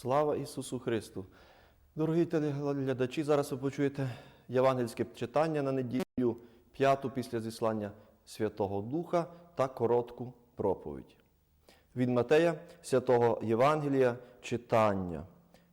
Слава Ісусу Христу! Дорогі телеглядачі, зараз ви почуєте євангельське читання на неділю, п'яту після зіслання Святого Духа та коротку проповідь. Від Матея, святого Євангелія, читання.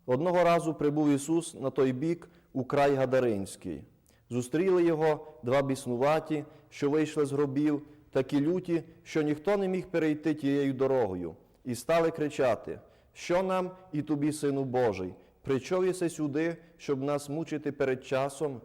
Одного разу прибув Ісус на той бік у край Гадаринський. Зустріли його два біснуваті, що вийшли з гробів, такі люті, що ніхто не міг перейти тією дорогою, і стали кричати: Що нам і тобі, сину Божий? Причов єси сюди, щоб нас мучити перед часом.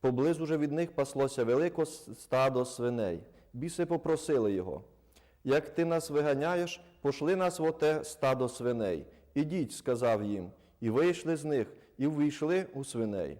Поблизу же від них паслося велике стадо свиней. Біси попросили його. Як ти нас виганяєш, пошли нас в оте стадо свиней. Ідіть, сказав їм, і вийшли з них, і ввійшли у свиней.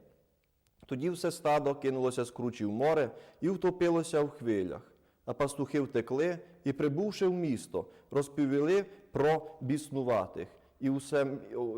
Тоді все стадо кинулося з кручі в море і втопилося в хвилях. А пастухи втекли і, прибувши в місто, розповіли про біснуватих. І усе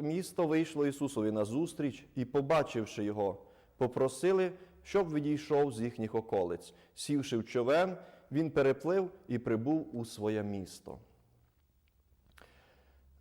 місто вийшло Ісусові назустріч і, побачивши його, попросили, щоб відійшов з їхніх околиць. Сівши в човен, він переплив і прибув у своє місто.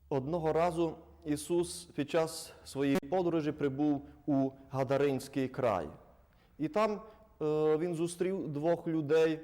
Одного разу Ісус під час своєї подорожі прибув у Гадаринський край. І там е, Він зустрів двох людей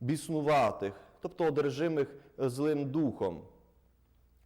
біснуватих, тобто одержимих злим духом,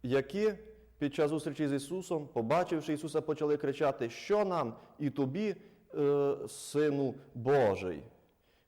які під час зустрічі з Ісусом, побачивши Ісуса, почали кричати, що нам і тобі, е, Сину Божий.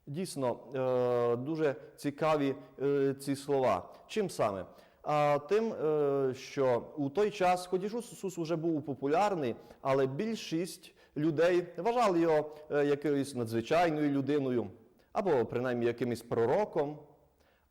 Дійсно, е, дуже цікаві е, ці слова. Чим саме? А тим, е, що у той час, хоч Ісус вже був популярний, але більшість людей вважали його е, якоюсь надзвичайною людиною, або принаймні якимось пророком.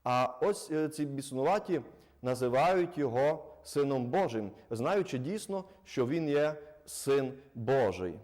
А ось е, ці біснуваті називають його Сином Божим, знаючи дійсно, що він є син Божий.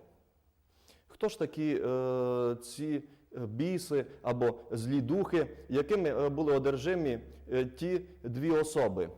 Хто ж такі е, ці біси або злі духи, якими е, були одержимі е, ті дві особи,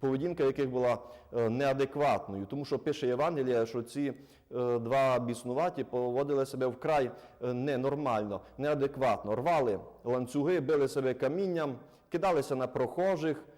поведінка яких була е, неадекватною, тому що пише Євангелія, що ці е, два біснуваті поводили себе вкрай е, ненормально, неадекватно, рвали ланцюги, били себе камінням, кидалися на прохожих, е,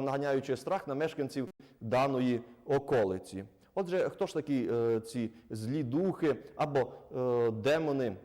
наганяючи страх на мешканців даної околиці. Отже, хто ж такі е, ці злі духи або е, демони?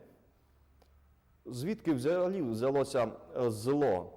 Звідки взагалі взялося е, зло?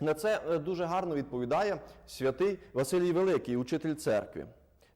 На це е, дуже гарно відповідає святий Василій Великий, учитель церкви.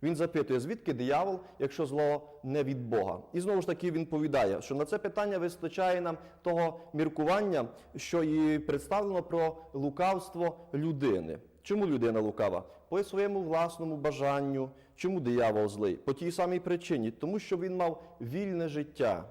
Він запитує, звідки диявол, якщо зло не від Бога. І знову ж таки він повідає, що на це питання вистачає нам того міркування, що і представлено про лукавство людини. Чому людина лукава? По своєму власному бажанню. Чому диявол злий? По тій самій причині, тому що він мав вільне життя.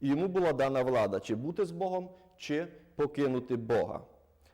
І йому була дана влада, чи бути з Богом, чи покинути Бога.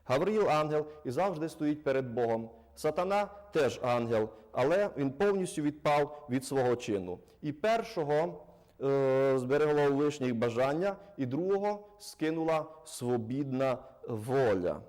Гавриїл ангел і завжди стоїть перед Богом. Сатана теж ангел, але він повністю відпав від свого чину. І першого е, зберегло лишніх бажання, і другого скинула свобідна воля.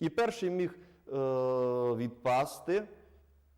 І перший міг е, відпасти,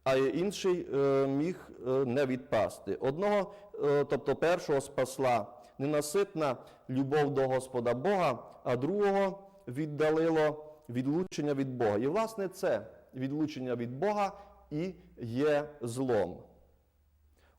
а інший е, міг е, не відпасти. Одного, е, тобто першого спасла ненаситна любов до Господа Бога, а другого віддалило відлучення від Бога. І, власне, це відлучення від Бога і є злом.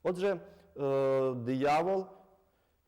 Отже, е, диявол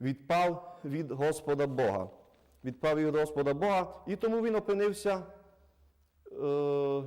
відпав від Господа Бога. Відпав від Господа Бога, і тому він опинився, е,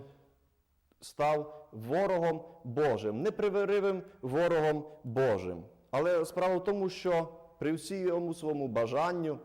став ворогом Божим, непривиривим ворогом Божим. Але справа в тому, що при всьому своєму бажанню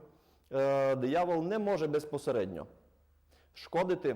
е, диявол не може безпосередньо шкодити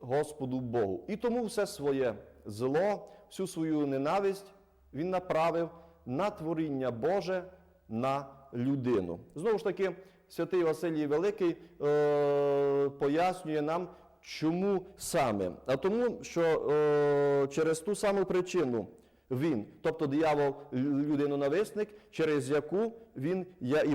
Господу Богу. І тому все своє зло, всю свою ненависть він направив на творіння Боже, на людину. Знову ж таки, святий Василій Великий е, пояснює нам, чому саме. А тому, що е, через ту саму причину він, тобто диявол, людинонависник, через яку він є і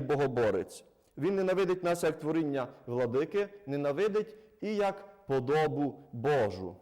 богоборець. Він ненавидить нас як творіння владики, ненавидить і як подобу Божу.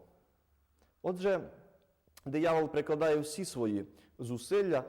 Отже, диявол прикладає всі свої зусилля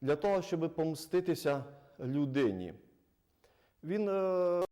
для того, щоб помститися людині. Він е,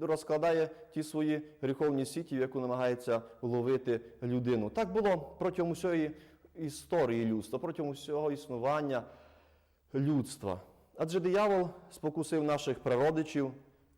розкладає ті свої гріховні сіті, в яку намагається ловити людину. Так було протягом усієї історії людства, протягом всього існування людства. Адже диявол спокусив наших прародичів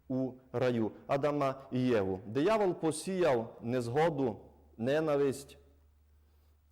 у раю Адама і Єву. Диявол посіяв незгоду, ненависть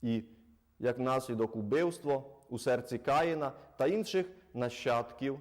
і, як наслідок, убивство у серці Каїна та інших нащадків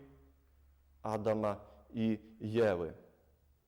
Адама і Єви.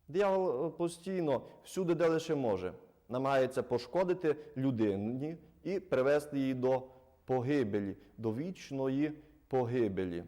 Диявол е, постійно, всюди, де лише може, намагається пошкодити людині і привести її до погибелі, до вічної погибелі.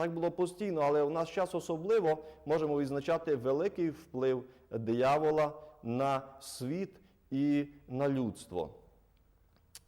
Так було постійно, але у наш час особливо можемо відзначати великий вплив диявола на світ і на людство.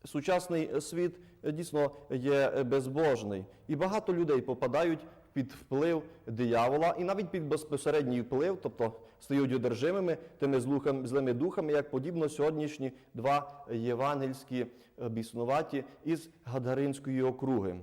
Сучасний світ дійсно є безбожний, і багато людей попадають під вплив диявола, і навіть під безпосередній вплив, тобто стають одержимими тими злими духами, як подібно сьогоднішні два євангельські біснуваті із Гадаринської округи.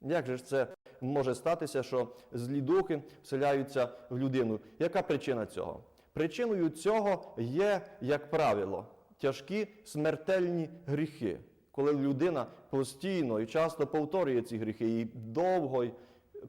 Як же ж це може статися, що злі духи вселяються в людину? Яка причина цього? Причиною цього є, як правило, тяжкі смертельні гріхи, коли людина постійно і часто повторює ці гріхи і довго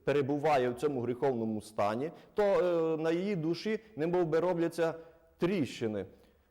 перебуває в цьому гріховному стані, то е, на її душі немов би робляться тріщини,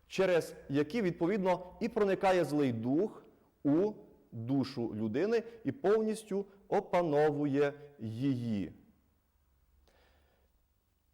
через які відповідно і проникає злий дух у душу людини і повністю опановує її.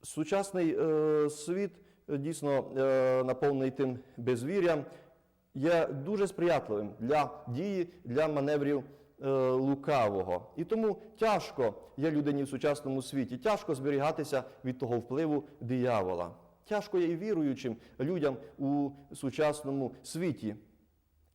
Сучасний е, світ е, дійсно е, наповнений тим безвір'ям, є дуже сприятливим для дії, для маневрів е, лукавого. І тому тяжко є людині в сучасному світі, тяжко зберігатися від того впливу диявола. Тяжко є і віруючим людям у сучасному світі,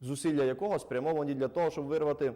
зусилля якого спрямовані для того, щоб вирвати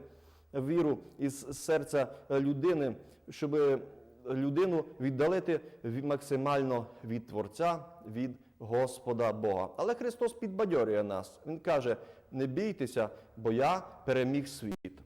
віру із серця людини, щоб людину віддалити максимально від Творця, від Господа Бога. Але Христос підбадьорює нас. Він каже: не бійтеся, бо я переміг світ.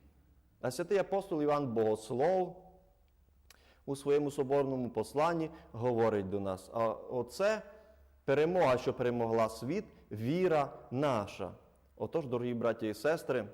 А святий апостол Іван Богослов у своєму соборному посланні говорить до нас: а оце перемога, що перемогла світ, віра наша. Отож, дорогі браті і сестри,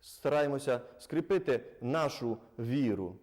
стараємося скріпити нашу віру,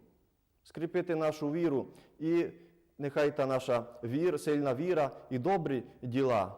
скріпити нашу віру, і нехай та наша вір, сильна віра і добрі діла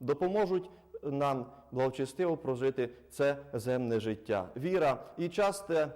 допоможуть нам благочестиво прожити це земне життя. Віра і часте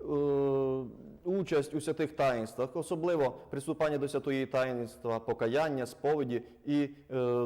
е, участь у святих таїнствах, особливо приступання до святої таїнства, покаяння, сповіді і е,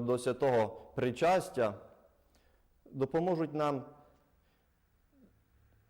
до святого причастя, допоможуть нам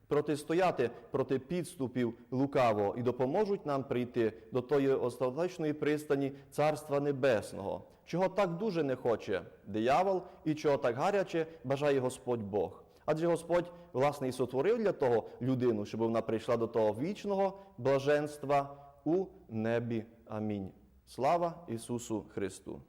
протистояти проти підступів лукавого і допоможуть нам прийти до тої остаточної пристані Царства Небесного, чого так дуже не хоче диявол і чого так гаряче бажає Господь Бог. Адже Господь, власне, і сотворив для того людину, щоб вона прийшла до того вічного блаженства у небі. Амінь. Слава Ісусу Христу!